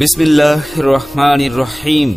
বিসমিল্লাহ রহমান রহিম।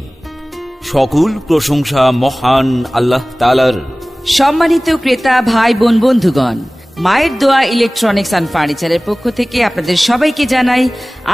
সকল প্রশংসা মহান আল্লাহ তালার সম্মানিত ক্রেতা ভাই বোন বন্ধুগণ মায়ের দোয়া ইলেকট্রনিক্স অ্যান্ড ফার্নিচারের পক্ষ থেকে আপনাদের সবাইকে জানাই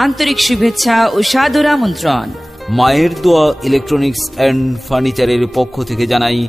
আন্তরিক শুভেচ্ছা ও সাদর আমন্ত্রণ। মায়ের দোয়া ইলেকট্রনিক্স অ্যান্ড ফার্নিচারের পক্ষ থেকে জানাই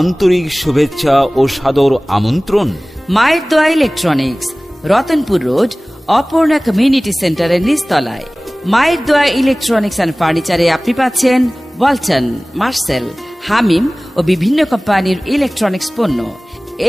আন্তরিক শুভেচ্ছা ও সাদর আমন্ত্রণ। মায়ের দোয়া electronics Ratanpur road Aparna community সেন্টারের নিচতলায়। মায়ের দোয়া ইলেকট্রনিক্স অ্যান্ড ফার্নিচারে আপনি পাচ্ছেন ওয়ালটন মার্সেল হামিম ও বিভিন্ন কোম্পানির ইলেকট্রনিক্স পণ্য।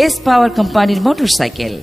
এস পাওয়ার কোম্পানির মোটরসাইকেল।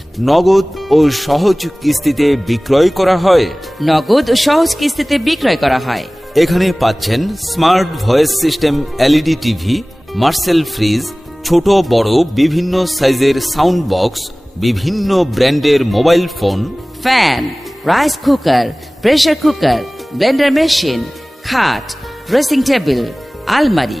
নগদ ও সহজ কিস্তিতে বিক্রয় করা হয়? নগদ ও সহজ কিস্তিতে বিক্রয় করা হয়। এখানে পাচ্ছেন smart voice system LED TV Marcel fridge ছোট বড় বিভিন্ন সাইজের সাউন্ড বক্স বিভিন্ন ব্র্যান্ডের mobile phone fan rice cooker pressure cooker blender machine খাট ড্রেসিং টেবিল আলমারি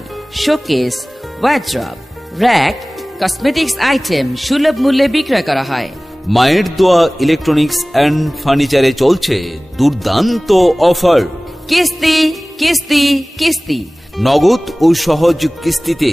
showcase wardrobe rack cosmetics item সুলভ মূল্যে বিক্রয় করা হয়। মায়ের দোয়া ইলেকট্রনিক্স অ্যান্ড ফার্নিচারে চলছে দুর্দান্ত অফার। কিস্তি কিস্তি কিস্তি। নগদ ও সহজ কিস্তিতে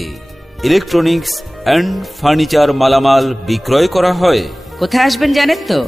ইলেকট্রনিক্স অ্যান্ড ফার্নিচার মালামাল বিক্রয় করা হয়। কোথায় আসবেন জানেন তো?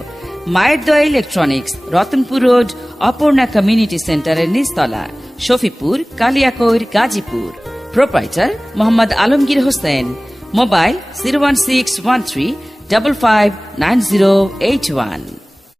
মায়ের দয়া electronics, Ratanpur road, Aparna community সেন্টারের নিচতলা, Shafipur, Kaliakair, Gazipur. Proprietor Mohammad Alamgir Hossain. Mobile zero one six one three double five nine zero eight one.